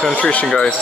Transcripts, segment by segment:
penetration, guys.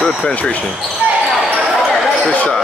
Good penetration. Good shot.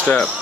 step.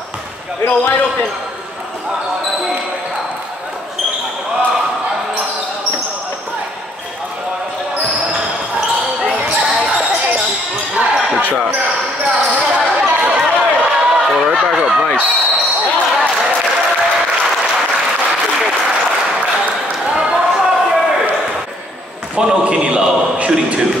shooting too.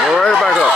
Go right back up.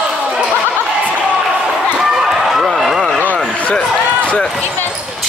Run, run, run. Sit, sit.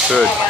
Good.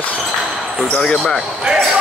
guys. We've got to get back.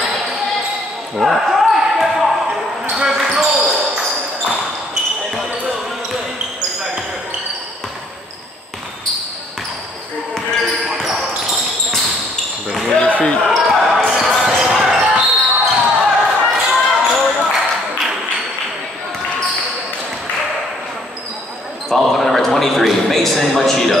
23, Mason Machida.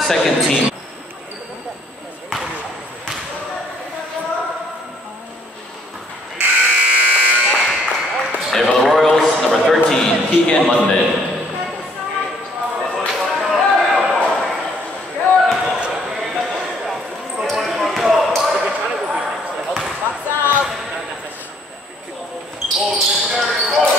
Second team.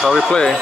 That's how we play.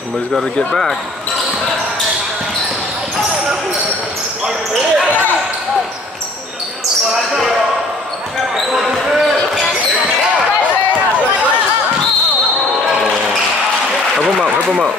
Somebody's got to get back. them up.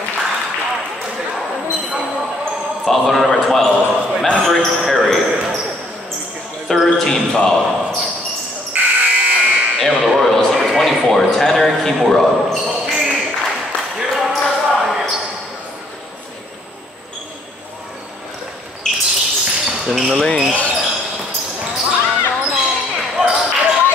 Foul corner number 12, Maverick Perry. Third team foul. And of the Royals, number 24, Tanner Kimura.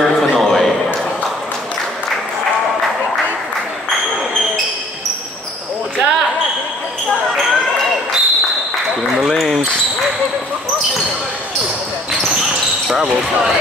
Xavier Fenoy. Get in the lanes. Travel.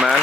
man.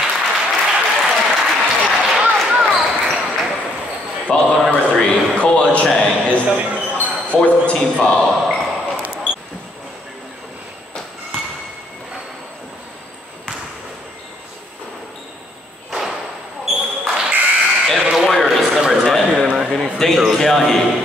Foul number, three, Koa Chang, is fourth team foul. And for the Warriors, number 10, Dane Kiahi.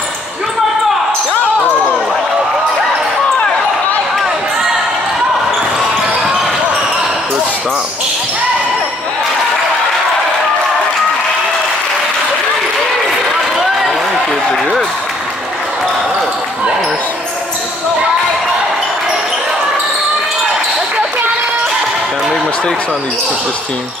team.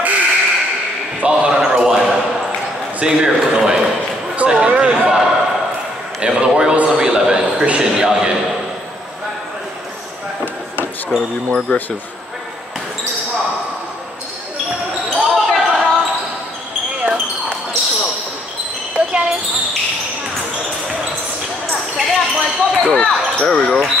go. There we go.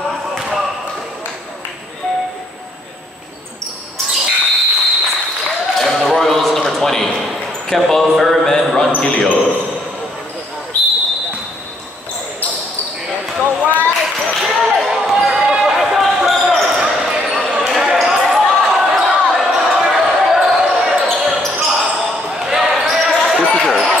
to do.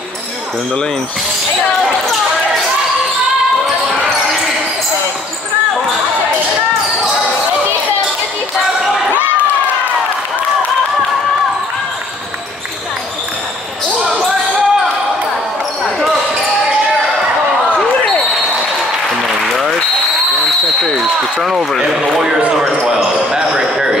Turnover. In for the Warriors, number 12, Maverick Perry.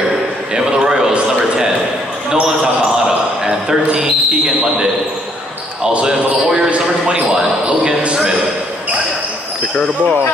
In for the Royals, number 10, Nolan Takahata. And 13, Keegan Monday. Also in for the Warriors, number 21, Logan Smith. Take care of the ball.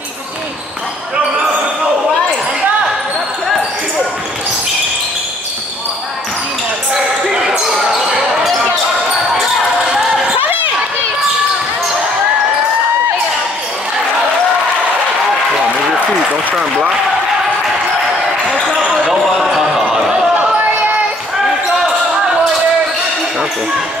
Thank you.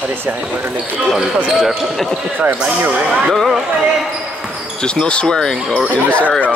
Parecía oh, Sorry, but I knew it. Eh? No, no, no. Just no swearing or in this area.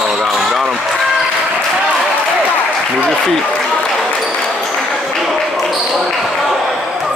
Oh, got him, got him. Move your feet.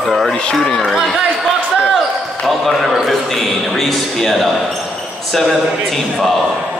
They're already shooting already. guys, box out! Foul number 15, Reese Piana. Seventh team foul.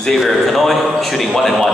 Xavier Kanoi shooting one and one.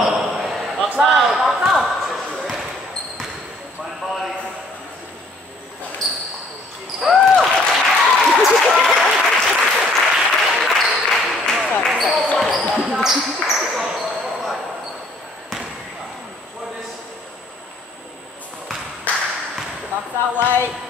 Box out white.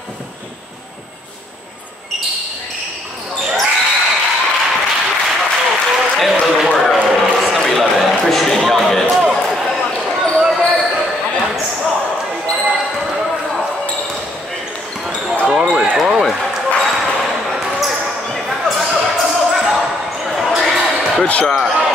Good shot.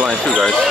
line too, guys.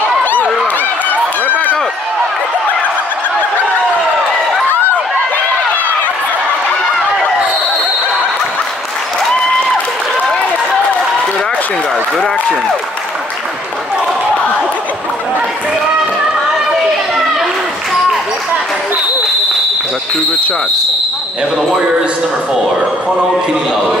shots. And for the Warriors, number four, Pono Pinilo.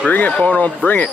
Bring it, Pono, bring it.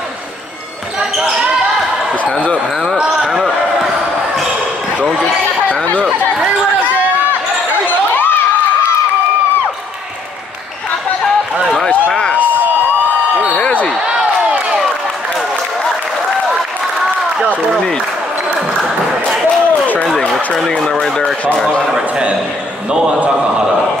Noah Takahara.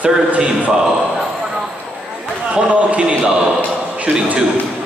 Third team foul. Hono Kinilao, shooting two.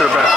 to the best.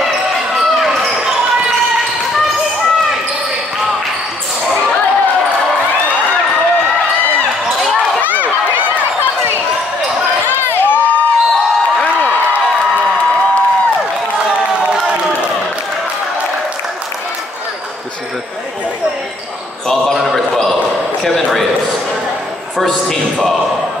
First team foul.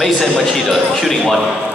Mason Machida, shooting one.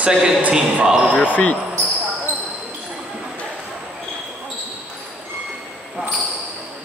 Second team foul. Move your feet.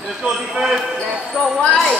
Let's go defense. Let's go wide.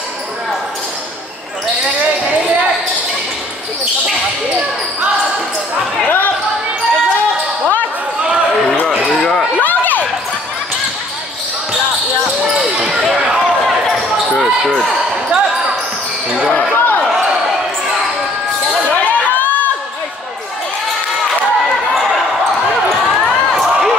Hey, hey, hey, hey, hey. Up. What? Who you got? Who got? Logan! Good, good.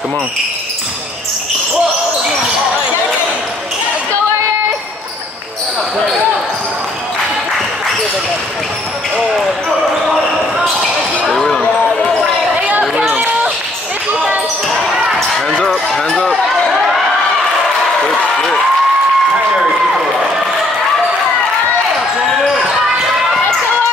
come on.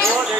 pass.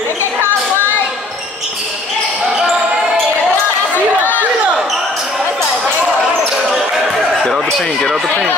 Get out the paint, get out the paint.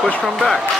Push from back.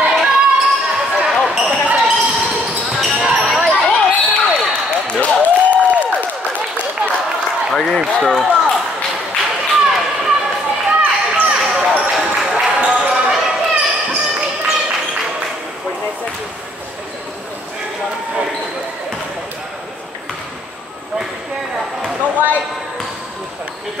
Good.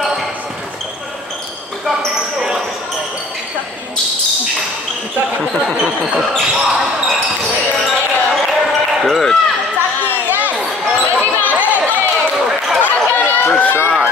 Good shot.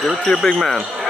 Give it to your big man.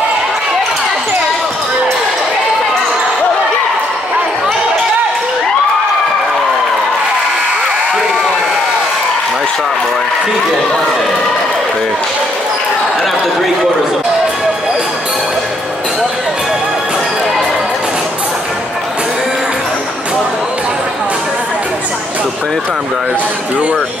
time, guys. Do the work.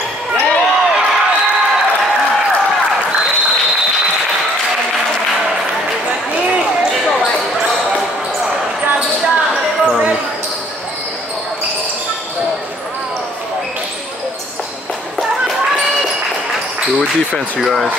defense, you guys.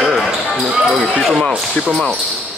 Good. Look, keep them out. Keep them out. Just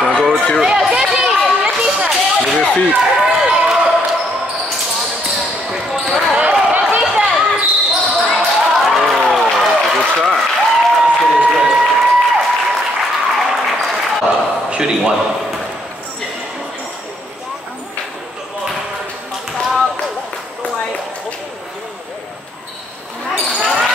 gonna go to your, move your feet.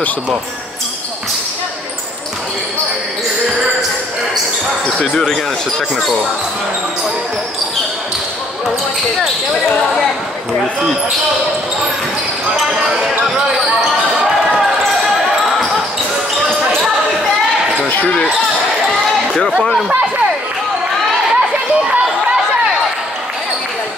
You can't touch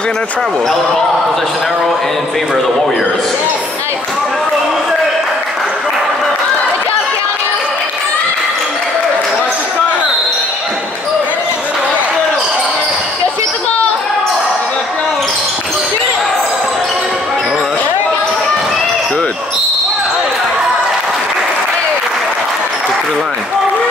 guys are going to travel. Position arrow in favor of the Warriors.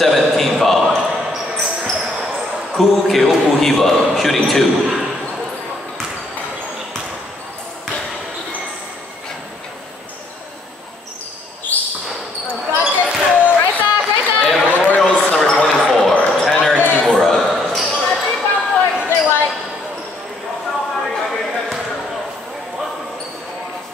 17 foul. Ku Keoku shooting two.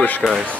push, guys.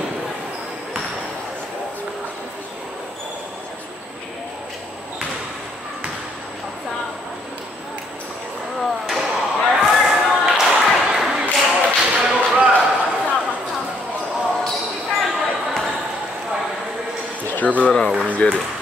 when you get it.